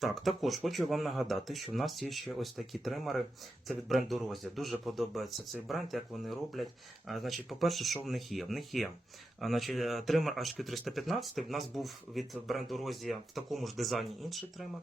Так, також хочу вам нагадати, що в нас є ще ось такі тримери. Це від бренду Розія. Дуже подобається цей бренд, як вони роблять. Значить, по-перше, що в них є? В них є значить, е, тример HQ315. В нас був від бренду Розія в такому ж дизайні інший тример.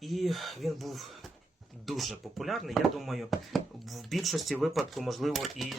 І він був дуже популярний. Я думаю, в більшості випадку, можливо, і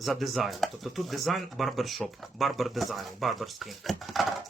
за дизайном. Тобто тут дизайн барбершоп, барбер дизайн, барберський.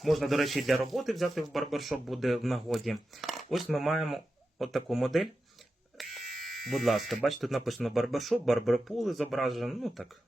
Можна, до речі, для роботи взяти в барбершоп буде в нагоді. Ось ми маємо от таку модель. Будь ласка, бачите, тут написано барбершоп, барберпули зображено, ну так,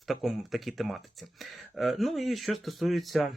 в, такому, в такій тематиці. Е, Ну і що стосується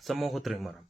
самого тримера.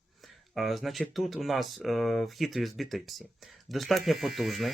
Е, Значить, тут у нас е, вхід USB Type-C. Достатньо потужний,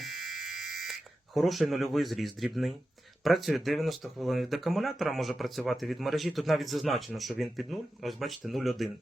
хороший нульовий зріз, дрібний. Працює 90 хвилин від акумулятора, може працювати від мережі. Тут навіть зазначено, що він під 0. Ось бачите, 0,1.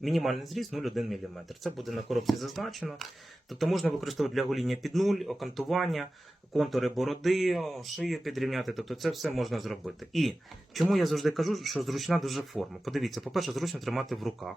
Мінімальний зріз 0,1 мм. Це буде на коробці зазначено. Тобто можна використовувати для гоління під 0, окантування, контури бороди, шию підрівняти. Тобто це все можна зробити. І чому я завжди кажу, що зручна дуже форма. Подивіться, по-перше, зручно тримати в руках.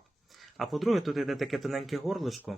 А по-друге, тут йде таке тоненьке горлишко.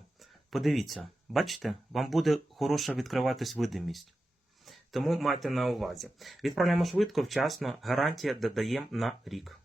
Подивіться, бачите, вам буде хороша відкриватись видимість. Тому майте на увазі. Відправляємо швидко, вчасно, гарантія додаємо на рік.